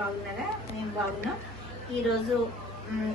బాగున్నారా? మేము బాగున్నాం. ఈరోజు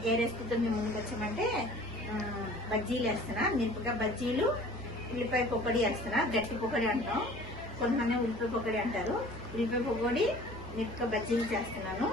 ఏ రెసిపీతో మేము ముందుకు వచ్చామంటే బజ్జీలు వేస్తున్నా. మిరపకాయ బజ్జీలు ఉల్లిపాయ పొక్కడి వేస్తున్నా. గట్టి పొక్కడి అంటాం. కొంతమంది ఉల్లిపాయ పొక్కడి అంటారు. ఉల్లిపాయ పొక్కడి మిరపకాయ బజ్జీలు చేస్తున్నాను.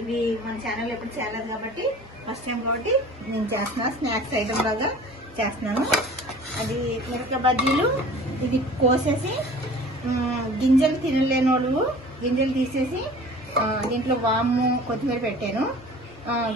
ఇవి మన ఛానల్ ఎప్పుడు చేయలేదు కాబట్టి ఫస్ట్ టైం కాబట్టి నేను చేస్తున్నా. స్నాక్స్ ఐటమ్ లాగా చేస్తున్నాను. అది మిరపకాయ బజ్జీలు ఇది కోసేసి గింజలు తినలేని వాళ్ళు గింజలు తీసేసి దీంట్లో వాము కొత్తిమీర పెట్టాను.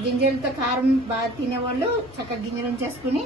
గింజలతో కారం బాగా తినేవాళ్ళు చక్కగా గింజలు ఉంచేసుకుని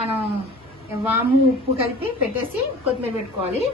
మనం వాము ఉప్పు కలిపి పెట్టేసి కొత్తిమీర పెట్టుకోవాలి.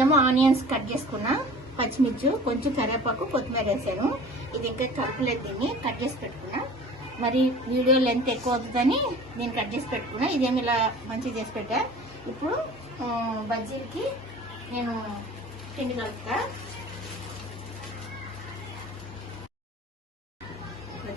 ఏమో ఆనియన్స్ కట్ చేసుకున్నా పచ్చిమిర్చి కొంచెం కరివేపాకు కొత్తిమీర వేసాను. ఇది ఇంకా కలపలేదు దీన్ని కట్ చేసి పెట్టుకున్నా. మరి వీడియో లెంత్ ఎక్కువ అవుతుందని నేను కట్ చేసి పెట్టుకున్నా. ఇదేమి ఇలా మంచిగా చేసి పెట్టా. ఇప్పుడు బజ్జీలకి నేను పిండి కలుపుతా.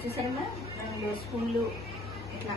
వచ్చేసరిగా రెండు స్పూన్లు ఇట్లా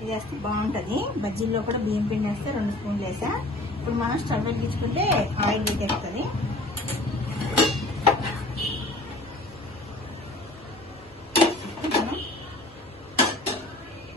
ఇది వేస్తే బాగుంటుంది. బజ్జీల్లో కూడా బియ్యం పిండి వేస్తే రెండు స్పూన్లు వేసా. ఇప్పుడు మనం స్టవ్ వెలిగించుకుంటే ఆయిల్ పెట్టేస్తుంది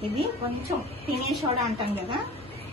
ఇది కొంచెం తినే సోడా అంటాం కదా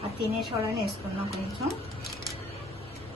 ఆ తినే సోడాని వేసుకున్నాం కొంచెం.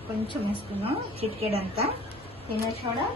కొంచెం వేసుకున్నాం చిటికెడంతా. తినే సోడా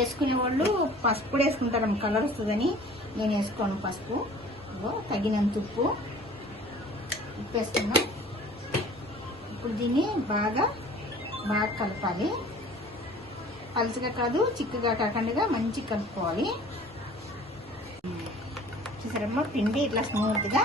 వేసుకునే వాళ్ళు పసుపు కూడా వేసుకుంటారు. కలర్ వస్తుందని నేను వేసుకోను పసుపు. ఇగో తగినంత ఉప్పు. ఉప్పు వేసుకున్నాం. ఇప్పుడు దీన్ని బాగా బాగా కలపాలి. పలుచగా కాదు చిక్కగా కాకుండా మంచి కలుపుకోవాలి. చూసారమ్మా పిండి ఇట్లా స్మూత్గా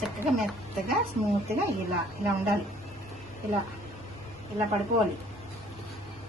చక్కగా మెత్తగా స్మూత్గా ఇలా ఇలా ఉండాలి. ఇలా ఇలా పడుకోవాలి.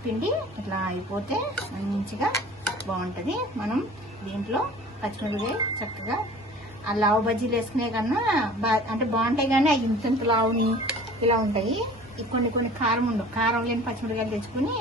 పిండి ఇట్లా అయిపోతే మంచిగా బాగుంటుంది. మనం దీంట్లో పచ్చిమిరపకాయ చక్కగా ఆ లావు బజ్జీలు వేసుకునే కన్నా బా అంటే బాగుంటాయి కానీ అవి ఇంత లావుని ఇలా ఉంటాయి. కొన్ని కొన్ని కారం ఉండవు. కారం లేని పచ్చిమిరపకాయలు తెచ్చుకుని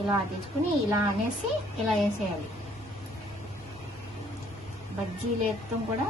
ఇలా తెచ్చుకుని ఇలా అనేసి ఇలా వేసేయాలి. బజ్జీలు వేస్తాం కూడా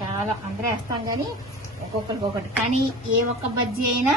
చాలా అందరూ వేస్తాం కానీ ఒక్కొక్కరికి ఒకటి. కానీ ఏ ఒక్క బజ్జీ అయినా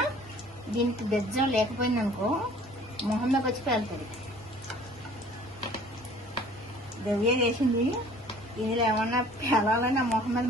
దీనికి బెజ్జం లేకపోయింది అనుకో మొహంలోకి వచ్చి పేలుతుంది దవ్య చేసింది. ఇందులో ఏమన్నా పేలాలని ఆ మొహం మీద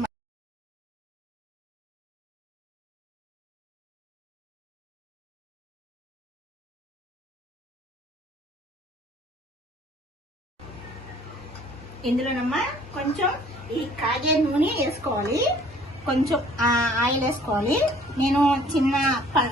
ఇందులోనమ్మా కొంచెం ఈ కాగే నూనె వేసుకోవాలి. కొంచెం ఆయిల్ వేసుకోవాలి నేను చిన్న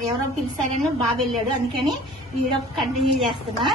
ఎవరో పిలిచారని బాబు వెళ్ళాడు. అందుకని వీడియో కంటిన్యూ చేస్తున్నా.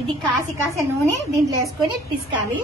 ఇది కాసి కాసే నూనె దీంట్లో వేసుకొని పిసకాలి.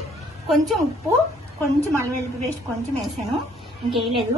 కొంచెం ఉప్పు కొంచెం అల్లం పేస్ట్ కొంచెం వేసాను. ఇంకేయలేదు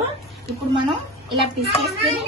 ఇప్పుడు మనం ఇలా పిసికేసుకొని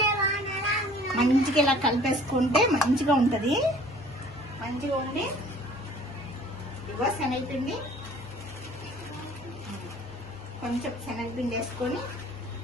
మంచిగా ఇలా కలిపేసుకుంటే మంచిగా ఉంటుంది. మంచిగా ఉండి ఇగో శనగపిండి. కొంచెం శనగపిండి వేసుకొని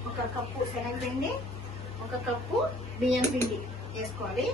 ఒక కప్పు శనగపిండి ఒక కప్పు బియ్యం పిండి వేసుకోవాలి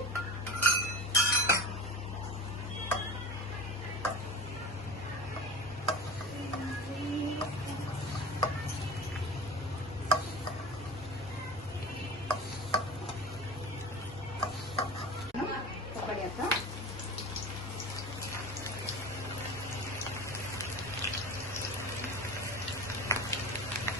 ఒకటి వేద్దాం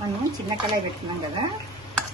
మనం చిన్న కళాయి పెట్టుకున్నాం కదా.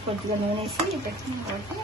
కొద్దిగా నూనె వేసి పెట్టుకున్నాం కాబట్టి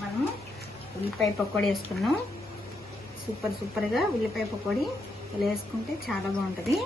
మనం ఉల్లిపాయ పకోడీ వేసుకున్నాం. సూపర్ సూపర్గా ఉల్లిపాయ పకోడీ ఇలా వేసుకుంటే చాలా బాగుంటుంది.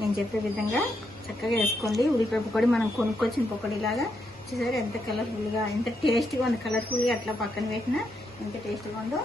నేను చెప్పే విధంగా చక్కగా వేసుకోండి. ఉల్లిపాయ పకోడీ మనం కొనుక్కొచ్చిన పకోడీలాగా. లాగా చూసారు ఎంత కలర్ఫుల్గా ఎంత టేస్ట్గా ఉంది. కలర్ఫుల్గా అట్లా పక్కన పెట్టినా ఎంత టేస్ట్గా ఉందో.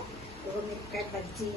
మిరపకాయ బజ్జీ.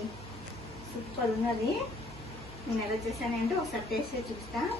సూపర్ ఉన్నది. నేను ఎలా చేశానంటే ఒకసారి టేస్ట్ చూపిస్తాను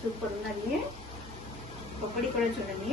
సూపర్ ఉందండి పకోడీ కూడా చూడండి.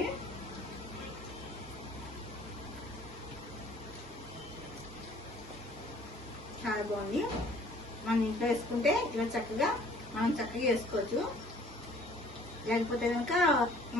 చాలా బాగుంది. మనం ఇంట్లో వేసుకుంటే ఇలా చక్కగా మనం చక్కగా వేసుకోవచ్చు. లేకపోతే కనుక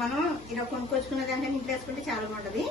మనం ఇలా కొనుక్కొచ్చుకున్న దాంట్లో ఇంట్లో వేసుకుంటే చాలా బాగుంటుంది.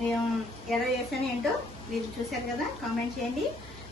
మేము ఎలా చేశాను ఏంటో మీరు చూశారు కదా కామెంట్ చేయండి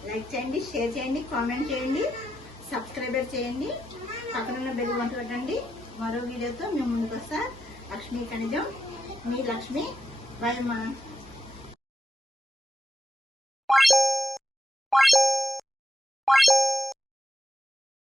లైక్ చేయండి షేర్ చేయండి కామెంట్ చేయండి. సబ్స్క్రైబర్ చేయండి. పక్కనున్న బెల్ వంట పెట్టండి. మరో వీడియోతో మేము ముందుకు వస్తా లక్ష్మీ ఖనిజం మీ లక్ష్మి బాయ్ మా.